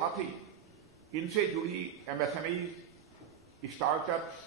साथ ही इनसे जुड़ी MSME startups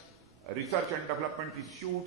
research and development institute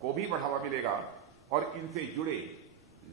को भी बढ़ावा मिलेगा और इनसे जुड़े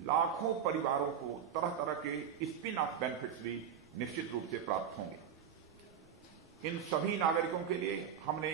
लाखों परिवारों को तरह तरह के स्पिन ऑफ़ बेनिफिट्स भी निश्चित रूप से प्राप्त होंगे। इन सभी नागरिकों के लिए हमने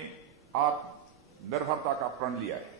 आत्मनिर्भरता का प्रण लिया है।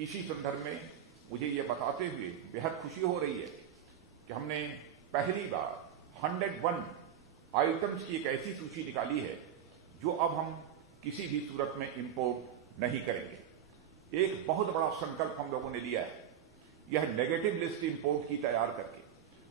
इसी संदर्भ में मुझे ये बताते हुए बेहद खुशी हो रही है कि हमने पहली बार 101 आइटम्स की एक ऐसी सूची निकाली है, जो अब हम किसी भी सूरत में इंपोर्ट नहीं करेंगे। एक बहुत बड़ा संकल्प हम लोगों ने लिया है, यह नेगेटिव लिस्ट इंपोर्ट की तैयार करके।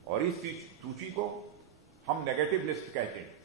और इस सूची को हम नेगेटिव लिस्ट कहते हैं,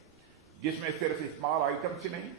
जिसमें सिर्फ़ स्मॉल आइटम्स ही नहीं,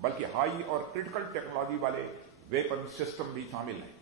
बल्कि हाई और क्रिटिकल टेक्नोलॉजी वाले वेपन सिस्टम भी शामिल हैं।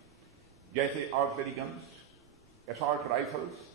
जैसे artillery guns assault rifles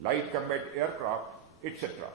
light combat aircraft etcetera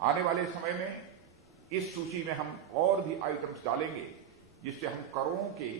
आने वाले समय में इस सूची में हम और भी आइटम्स डालेंगे, जिससे हम करोड़ों के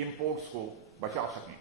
इंपोर्ट्स को बचा सकें।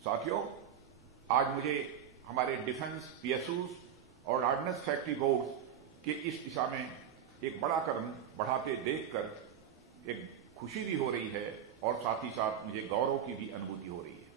साथियों, आज मुझे हमारे डिफेंस पीएसयूज और आर्डनेस फैक्ट्री बोर्ड के इस दिशा में एक बड़ा कदम बढ़ाते देखकर एक खुशी भी हो रही है और साथ ही साथ मुझे गौरव की भी अनुभूति हो रही है।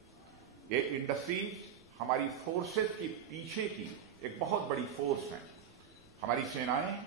ये इंडस्ट्रीज़ हमारी फोर्सेस के पीछे की एक बहुत बड़ी फोर्स है। हमारी सेनाएँ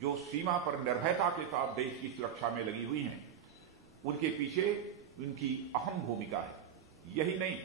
जो सीमा पर निर्भयता के साथ देश की सुरक्षा में लगी हुई हैं, उनके पीछे उनकी अहम भूमिका है। यही नहीं,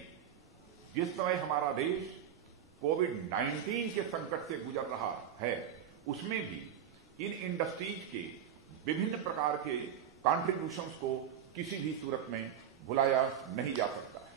जिस समय हमारा देश कोविड 19 के संकट से गुजर रहा है, उसमें भी इन इंडस्ट्रीज़ के विभिन्न प्रकार के कॉन्ट्रीब्यूशंस को किसी भी सूरत में भुलाया नहीं जा सकता है।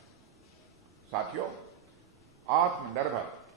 साथियों, आत्मनिर्भर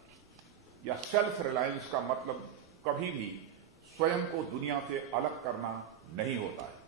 या सेल्फ रिलायंस का मतलब कभी भी स्वयं को दुनिया से अलग करना नहीं होता है।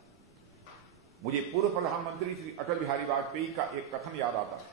मुझे पूर्व प्रधानमंत्री श्री अटल बिहारी वाजपेयी का एक कथन याद आता है।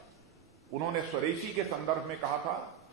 उन्होंने स्वदेशी के संदर्भ में कहा था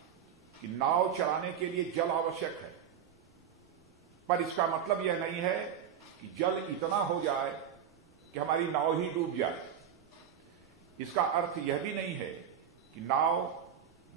कि नाव चलाने के लिए जल आवश्यक है। पर इसका मतलब यह नहीं है कि जल इतना हो जाए कि हमारी नाव ही डूब जाए। इसका अर्थ यह भी नहीं है कि नाव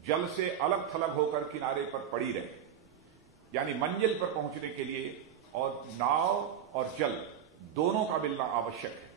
जल से अलग थलग होकर किनारे पर पड़ी रहे। यानी मंजिल पर पहुँचने के लिए और नाव और जल दोनों का मिलना आवश्यक है।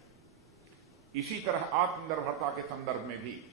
इसी तरह आत्मनिर्भरता के संदर्भ में भी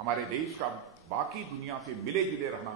हमारे देश का बाकी दुनिया से मिले जुले रहना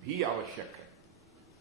भी आवश्यक है।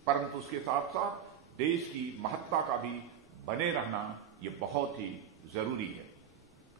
परंतु उसके साथ साथ देश की महत्ता का भी बने रहना ये बहुत ही ज़रूरी है।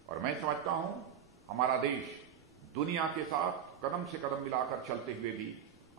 और मैं समझता हूँ, हमारा देश दुनिया के साथ कदम से कदम मिलाकर चलते हुए भी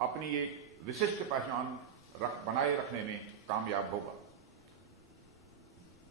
अपनी एक विशिष्ट पहचान रख, बनाए रखने में कामयाब होगा।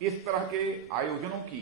इस तरह के आयोजनों की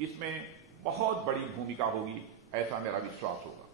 इसमें बहुत बड़ी भूमिका होगी ऐसा मेरा विश्वास होगा।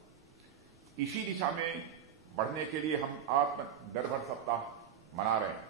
इसी दिशा में बढ़ने के लिए हम आत्मनिर्भर सप्ताह मना रहे हैं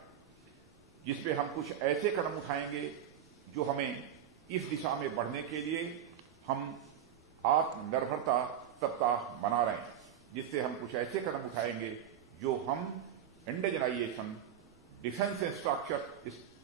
जिसपे हम कुछ ऐसे कदम उठाएँगे जो हमें इस दिशा में बढ़ने के लिए हम आत्मनिर्भरता सप्ताह मना रहे हैं जिससे हम कुछ ऐसे कदम उठाएँगे जो हम इंडिजनाइजेशन, डिफेंस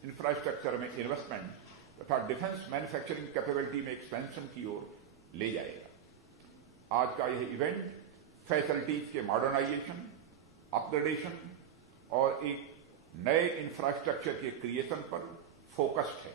इंफ्रास्ट्रक्चर में इन्वेस्टमेंट तथा डिफेंस मैन्युफैक्चरिंग कैपेबिलिटी में एक्सपेंशन की ओर ले जाएगा। आज का यह इवेंट फैसिलिटीज़ के मॉडर्नाइजेशन अपग्रेडेशन और एक नए इंफ्रास्ट्रक्चर के क्रिएशन पर फोकस्ड है,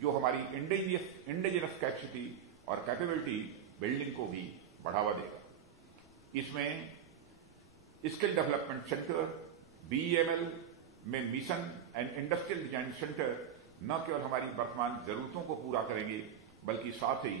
जो हमारी इंडिजियस इंडिजिनस कैपेसिटी और कैपेबिलिटी बिल्डिंग को भी बढ़ावा देगा। इसमें स्किल डेवलपमेंट सेंटर बीईएमएल में mission and industrial design centre, न केवल हमारी वर्तमान जरूरतों को पूरा करेंगे, बल्कि साथ ही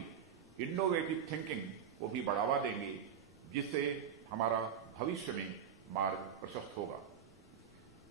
इनोवेटिव थिंकिंग को भी बढ़ावा देंगे, जिससे हमारा भविष्य में मार्ग प्रशस्त होगा।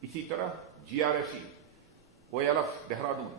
इसी तरह GRSE OLF Dehradun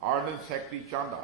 ordnance factory Chanda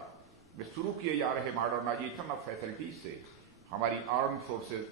में शुरू किए जा रहे मॉडर्नाइजेशन ऑफ़ फैसिलिटीज़ से हमारी आर्म फोर्सेज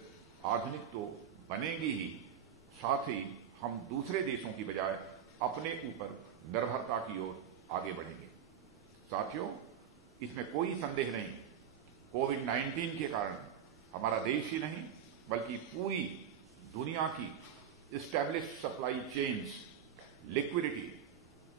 आधुनिक तो बनेंगी ही। साथ ही हम दूसरे देशों की बजाय अपने ऊपर निर्भरता की ओर आगे बढ़ेंगे। साथियों, इसमें कोई संदेह नहीं कोविड 19 के कारण हमारा देश ही नहीं, बल्कि पूरी दुनिया की establish supply chains liquidity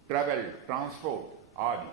travel transport आदि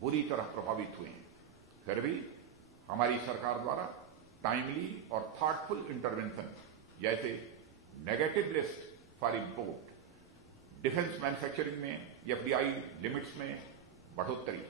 बुरी तरह प्रभावित हुए हैं। फिर भी हमारी सरकार द्वारा टाइमली और थॉटफुल इंटरवेंशन जैसे negative list for import defence manufacturing में एफडीआई लिमिट्स में बढ़ोतरी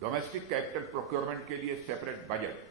डोमेस्टिक कैपिटल प्रोक्योरमेंट के लिए सेपरेट बजट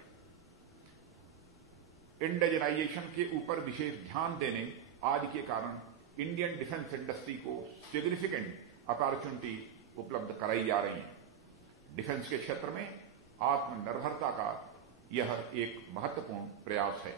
इंडजनाइजेशन के ऊपर विशेष ध्यान देने आदि के कारण इंडियन डिफेंस इंडस्ट्री को सिग्निफिकेंट अपॉर्चुनिटी उपलब्ध कराई जा रही है। डिफेंस के क्षेत्र में आत्मनिर्भरता का यह एक महत्वपूर्ण प्रयास है।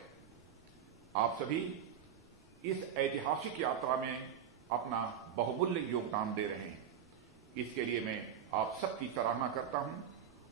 आप सभी इस ऐतिहासिक यात्रा में अपना बहुमूल्य योगदान दे रहे हैं। इसके लिए मैं आप सबकी सराहना करता हूँ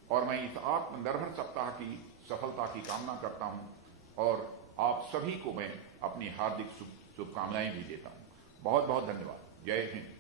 और मैं इस आत्मनिर्भर सप्ताह की सफलता की कामना करता हूँ और आप सभी को मैं अपनी हार्दिक शुभकामनाएँ भी देता हूँ। बहुत बहुत धन्यवाद। जय हिंद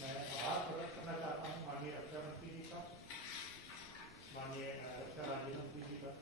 मैं आभार प्रकट करना चाहता हूँ माननीय रक्षा मंत्री जी का माननीय अ, रक्षा राज्य मंत्री जी का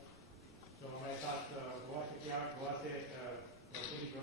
जो हमारे साथ अ, गोवा से क्या गोवा से अ,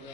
आप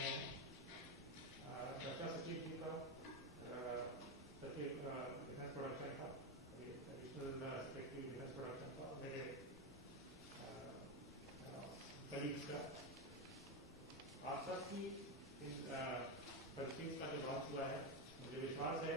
का जो लॉन्च हुआ है मुझे विश्वास है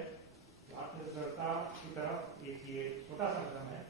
आत्मनिर्भरता की तरफ़ एक ये छोटा सा कदम है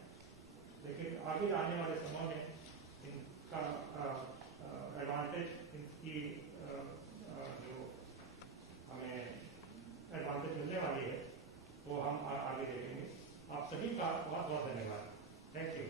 लेकिन आगे आने वाले समय में इनका एडवांटेज इनकी अ, अ, जो हमें एडवांटेज मिलने वाली है वो हम आ, आगे देखेंगे आप सभी का बहुत बहुत धन्यवाद थैंक यू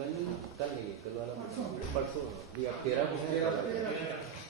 कल कल नहीं है कल वाला परसों भी अब तेरह को है